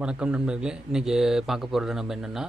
வணக்கம் நண்பர்களே. இன்றைக்கி பார்க்க போகிறது நம்ம என்னென்னா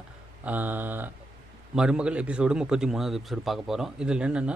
மருமகள் எபிசோடு முப்பத்தி மூணாவது எபிசோடு பார்க்க போகிறோம் இதில் என்னென்னா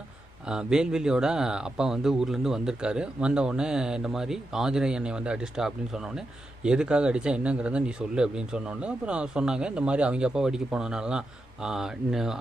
வேல்வெளியோட அப்பா வந்து ஊர்லேருந்து வந்திருக்காரு. வந்தவுடனே இந்த மாதிரி ஆதிரை என்னை வந்து அடிச்சிட்டா அப்படின்னு சொன்னோடனே எதுக்காக அடித்தா என்னங்கிறத நீ சொல்லு அப்படின்னு சொன்னோடனே அப்புறம் சொன்னாங்க இந்த மாதிரி அவங்க அப்பா அடிக்க போனதுனாலலாம்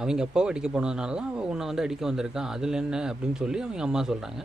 அவங்க அப்பாவை அடிக்க போனதுனாலலாம் அவள் உன்னை வந்து அடிக்க வந்திருக்கான். அதில் என்ன? அப்படின்னு சொல்லி அவங்க அம்மா சொல்கிறாங்க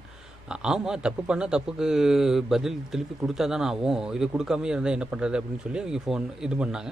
ஆமாம் தப்பு பண்ணால் தப்புக்கு பதில் திருப்பி கொடுத்தா தான் ஆகும். இது கொடுக்காம இருந்தால் என்ன பண்ணுறது அப்படின்னு சொல்லி அவங்க ஃபோன் இது பண்ணாங்க.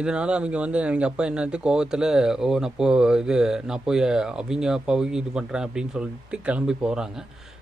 இதனால் அவங்க வந்து அவங்க அப்பா என்னது கோவத்தில் ஓ நான் போ இது நான் போய் அவங்க அப்பாவுக்கு இது பண்ணுறேன் அப்படின்னு சொல்லிட்டு கிளம்பி போகிறாங்க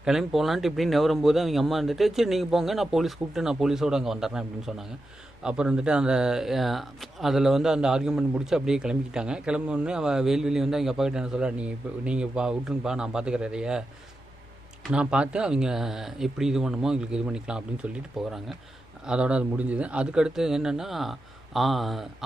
கிளம்பி போகலான்ட்டு இப்படின்னு நவரும்போது அவங்க அம்மா வந்துட்டு சரி நீங்கள் போங்க நான் போலீஸ் கூப்பிட்டு நான் போலீஸோடு அங்கே வந்துடுறேன் அப்படின்னு சொன்னாங்க. அப்புறம் வந்துட்டு அந்த அதில் வந்து அந்த ஆர்கியூமெண்ட் முடிச்சு அப்படியே கிளம்பிக்கிட்டாங்க. கிளம்பினோடனே அவள் வேல்வெளி வந்து அவங்க அப்பா கிட்ட என்ன சொல்கிறா நீங்கள் இப்போ நீங்கள் பா விட்ருங்கப்பா நான் பார்த்துக்கிறேன் நான் பார்த்து அவங்க எப்படி இது பண்ணுமோ அவங்களுக்கு இது பண்ணிக்கலாம் அப்படின்னு சொல்லிட்டு போகிறாங்க. அதோட அது முடிஞ்சுது. அதுக்கடுத்து என்னென்னா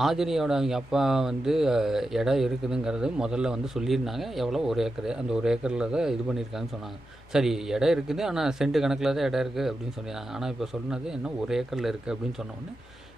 ஆதிரியோட அவங்க அப்பா வந்து இடம் இருக்குதுங்கிறது முதல்ல வந்து சொல்லியிருந்தாங்க. எவ்வளோ ஒரு ஏக்கரு அந்த ஒரு ஏக்கரில் தான் இது பண்ணியிருக்காங்கன்னு சொன்னாங்க. சரி இடம் இருக்குது ஆனால் சென்ட் கணக்கில் தான் இடம் இருக்குது அப்படின்னு சொல்லியிருந்தாங்க. ஆனால் இப்போ சொன்னது என்ன ஒரு ஏக்கரில் இருக்குது அப்படின்னு சொன்ன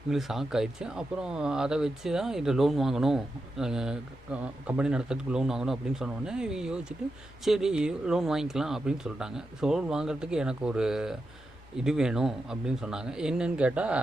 எங்களுக்கு ஷாக் ஆகிடுச்சு அப்புறம் அதை வச்சு தான் இது லோன் வாங்கணும். கம்பெனி நடத்துறதுக்கு லோன் வாங்கணும் அப்படின்னு சொன்னோடனே இவங்க யோசிச்சுட்டு சரி லோன் வாங்கிக்கலாம் அப்படின்னு சொல்லிட்டாங்க. ஸோ லோன் வாங்குறதுக்கு எனக்கு ஒரு இது வேணும் அப்படின்னு சொன்னாங்க. என்னன்னு கேட்டால்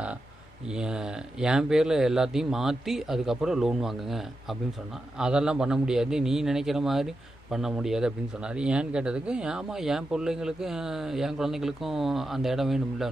என் என் பேரில் எல்லாத்தையும் மாற்றி அதுக்கப்புறம் லோன் வாங்குங்க அப்படின்னு சொன்னான் அதெல்லாம் பண்ண முடியாது. நீ நினைக்கிற மாதிரி பண்ண முடியாது அப்படின்னு சொன்னார். ஏன்னு கேட்டதுக்கு ஏமா என் பிள்ளைங்களுக்கும் என் குழந்தைங்களுக்கும் அந்த இடம் வேணும்ல.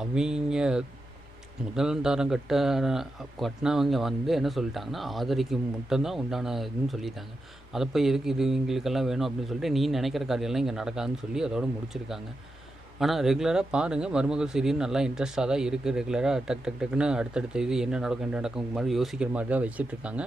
அவங்க முதல் தரம் கட்ட கட்டினவங்க வந்து என்ன சொல்லிட்டாங்கன்னா ஆதரிக்கு மட்டும்தான் உண்டான இதுன்னு சொல்லிட்டாங்க. அதை போய் எதுக்கு இது இவங்களுக்கெல்லாம் வேணும்? அப்படின்னு சொல்லிட்டு நீ நினைக்கிற காரியெல்லாம் இங்கே நடக்காதுன்னு சொல்லி அதோட முடிச்சிருக்காங்க. ஆனால் ரெகுலராக பாருங்கள் மருமகள் சீரியல் நல்லா இன்ட்ரெஸ்ட்டாக தான் இருக்குது ரெகுலராக டக் டக் டக்குன்னு அடுத்தடுத்த இது என்ன நடக்கும் என்ன நடக்கும் மாதிரி யோசிக்கிற மாதிரி தான் வச்சுட்ருக்காங்க.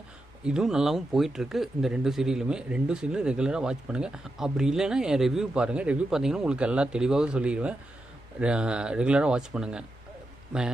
இதுவும் நல்லாவும் போயிட்டுருக்கு இந்த ரெண்டு சீரியலுமே ரெண்டு சீரியலும் ரெகுலராக வாட்ச் பண்ணுங்கள் அப்படி இல்லைன்னா என் ரிவ்யூ பாருங்கள் ரிவ்யூ பார்த்தீங்கன்னா உங்களுக்கு எல்லாம் தெளிவாக சொல்லிடுவேன். ரெகுலராக வாட்ச் பண்ணுங்கள்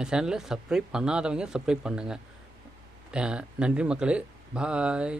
சேனலை சப்ஸ்கிரைப் பண்ணாதவங்க சப்ஸ்கிரைப் பண்ணுங்கள் நன்றி மக்களே. பாய்